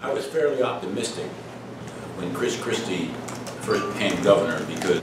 I was fairly optimistic when Chris Christie first became governor because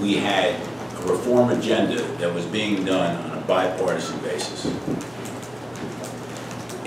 we had a reform agenda that was being done on a bipartisan basis.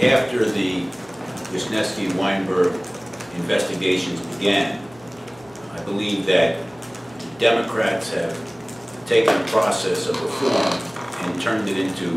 After the Wisniewski Weinberg investigations began, I believe that Democrats have taken a process of reform and turned it into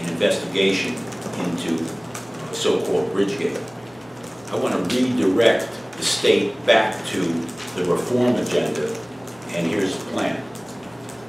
an investigation into so-called Bridgegate. I want to redirect the state back to the reform agenda, and here's the plan.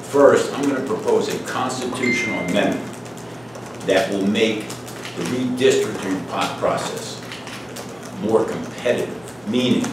First, I'm going to propose a constitutional amendment that will make the redistricting process more competitive, meaning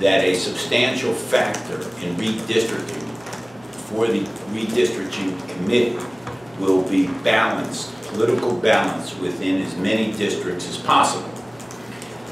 that a substantial factor in redistricting for the redistricting committee will be balanced, political balance within as many districts as possible.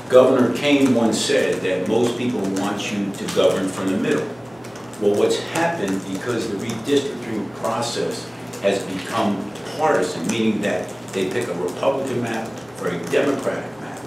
Governor Kean once said that most people want you to govern from the middle. Well, what's happened because the redistricting process has become partisan, meaning that they pick a Republican map or a Democratic map,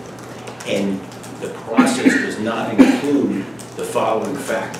and the process does not include the following factor.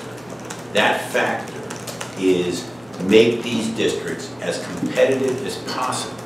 That factor is make these districts as competitive as possible.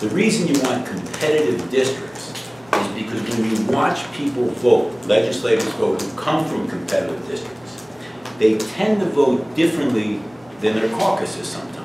The reason you want competitive districts is because when you watch people vote, legislators vote who come from competitive districts, they tend to vote differently than their caucuses sometimes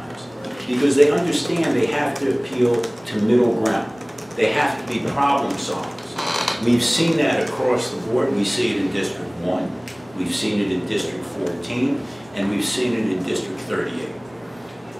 because they understand they have to appeal to middle ground. They have to be problem solvers. We've seen that across the board. We see it in District 1, we've seen it in District 14, and we've seen it in District 38.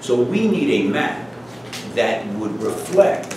So we need a map that would reflect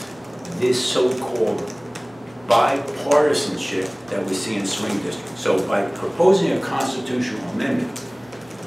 this so-called bipartisanship that we see in swing districts. So by proposing a constitutional amendment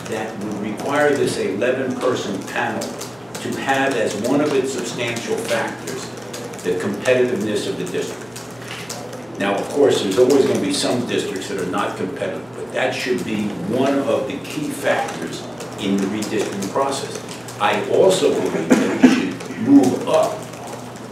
that would require this 11-person panel to have as one of its substantial factors the competitiveness of the district. Now, of course, there's always going to be some districts that are not competitive, but that should be one of the key factors in the redistricting process. I also believe that we should move up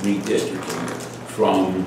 redistricting from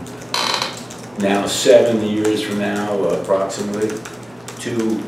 now seven years from now, approximately, to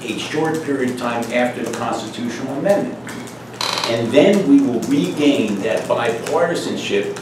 a short period of time after the constitutional amendment. And then we will regain that bipartisanship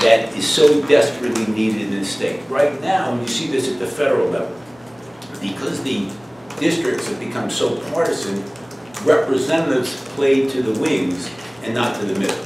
that is so desperately needed in the state. Right now, and you see this at the federal level, because the districts have become so partisan, representatives play to the wings and not to the middle.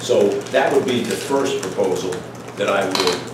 So that would be the first proposal that I would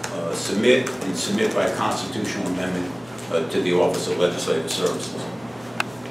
submit and submit by constitutional amendment uh, to the Office of Legislative Services.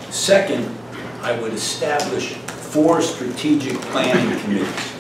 Second, I would establish four strategic planning committees.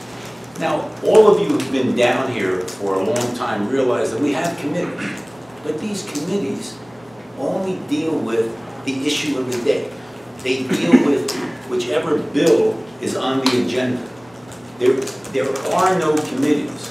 Now, all of you who've been down here for a long time realize that we have committees, but these committees only deal with the issue of the day. They deal with whichever bill is on the agenda. There, there are no committees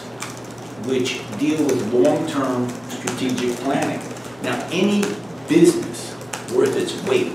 which deal with long-term strategic planning. Now, any business worth its weight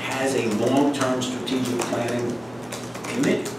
has a long-term strategic planning committee.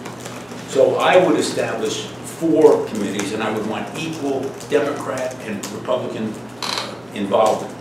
So I would establish four committees, and I would want equal Democrat and Republican uh, involvement.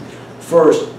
First,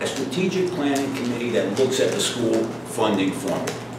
a strategic planning committee that looks at the school funding formula.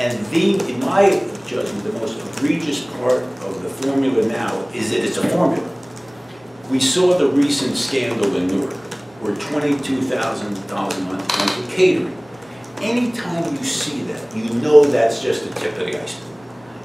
And the, in my judgment, the most egregious part of the formula now is that it's a formula. We saw the recent scandal in Newark, where $22,000 a month went to catering. Anytime you see that, you know that's just the tip of the iceberg.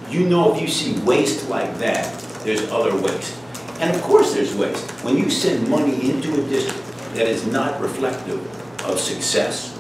You know if you see waste like that, there's other waste. And of course there's waste. When you send money into a district that is not reflective of success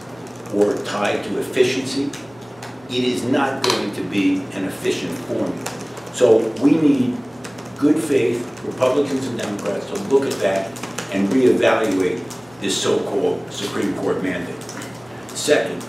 or tied to efficiency, it is not going to be an efficient formula. So we need good faith Republicans and Democrats to look at that and reevaluate this so-called Supreme Court mandate. Second,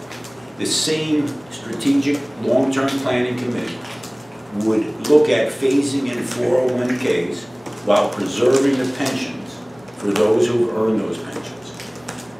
the same strategic long-term planning committee would look at phasing in 401ks while preserving the pensions for those who earn those pensions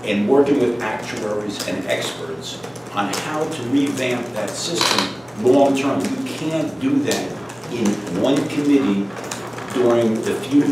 and working with actuaries and experts on how to revamp that system long-term. You can't do that in one committee during the few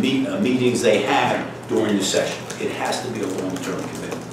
meet- uh, meetings they have during the session. It has to be a long-term commitment.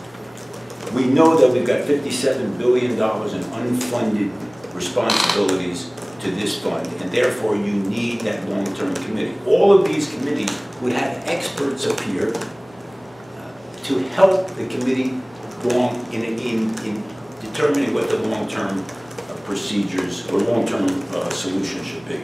We know that we've got $57 billion in unfunded responsibilities to this fund, and therefore you need that long-term committee. All of these committees would have experts appear uh, to help the committee long, in, in, in determining what the long-term uh, procedures or long-term uh, solution should be.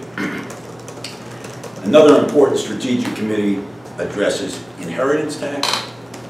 Another important strategic committee addresses inheritance tax,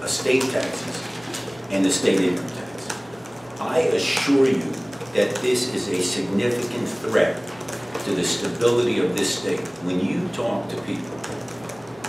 estate taxes, and the state income tax. I assure you that this is a significant threat to the stability of this state. When you talk to people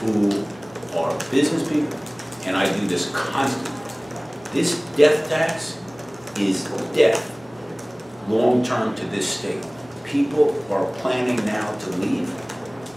who are business people, and I do this constantly, this death tax is death, long-term to this state. People are planning now to leave.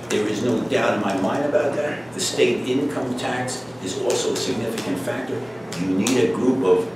There is no doubt in my mind about that. The state income tax is also a significant factor. You need a group of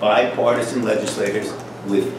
bipartisan legislators with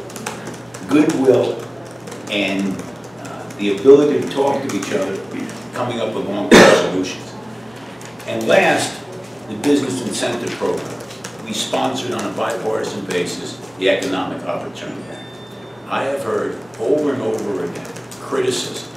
goodwill and uh, the ability to talk to each other, coming up with long-term solutions. And last, the Business Incentive Program. We sponsored on a bipartisan basis the Economic Opportunity Act. I have heard over and over again criticism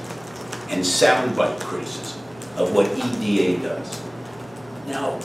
and soundbite criticism of what EDA does. Now,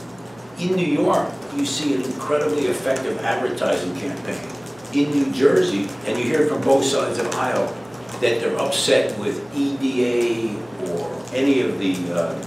in New York, you see an incredibly effective advertising campaign. In New Jersey, and you hear from both sides of the aisle, that they're upset with EDA or any of the uh,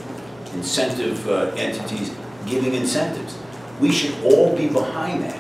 incentive uh, entities giving incentives. We should all be behind that,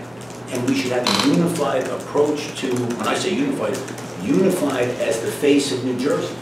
and we should have a unified approach to, when I say unified, unified as the face of New Jersey.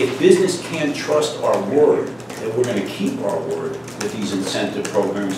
If business can't trust our word, that we're gonna keep our word with these incentive programs,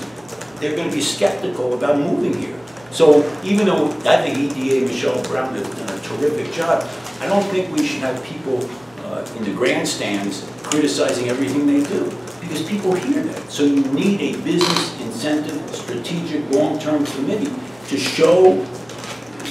they're gonna be skeptical about moving here. So even though I think EDA, Michele Brown has done a terrific job, I don't think we should have people uh, in the grandstands criticizing everything they do, because people hear that. So you need a business incentive, strategic, long-term committee to show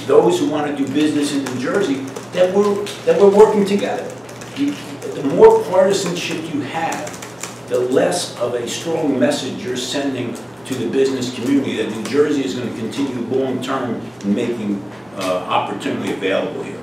those who want to do business in New Jersey that we're, that we're working together. The more partisanship you have, the less of a strong message you're sending to the business community that New Jersey is going to continue long-term in making uh, opportunity available here.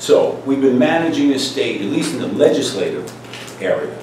So, we've been managing this state, at least in the legislative area,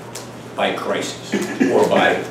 by crisis or by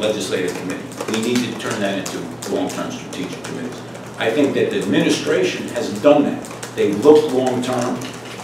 legislative committee. We need to turn that into long-term strategic committees. I think that the administration has done that. They looked long-term,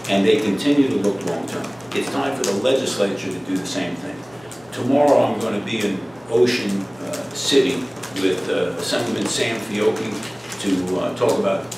and they continue to look long-term. It's time for the legislature to do the same thing. Tomorrow, I'm going to be in Ocean uh, City with uh, Assemblyman Sam Fiocchi to uh, talk about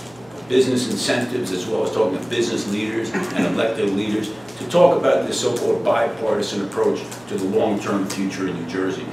business incentives, as well as talking to business leaders and elected leaders, to talk about this so-called bipartisan approach to the long-term future in New Jersey.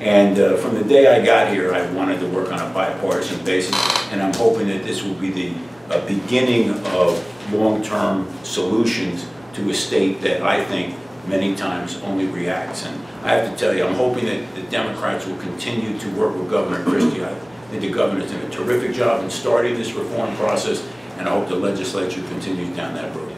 And uh, from the day I got here, I wanted to work on a bipartisan basis, and I'm hoping that this will be the uh, beginning of long-term solutions to a state that I think many times only reacts. And I have to tell you, I'm hoping that the Democrats will continue to work with Governor Christie. I think the governor's done a terrific job in starting this reform process, and I hope the legislature continues down that road.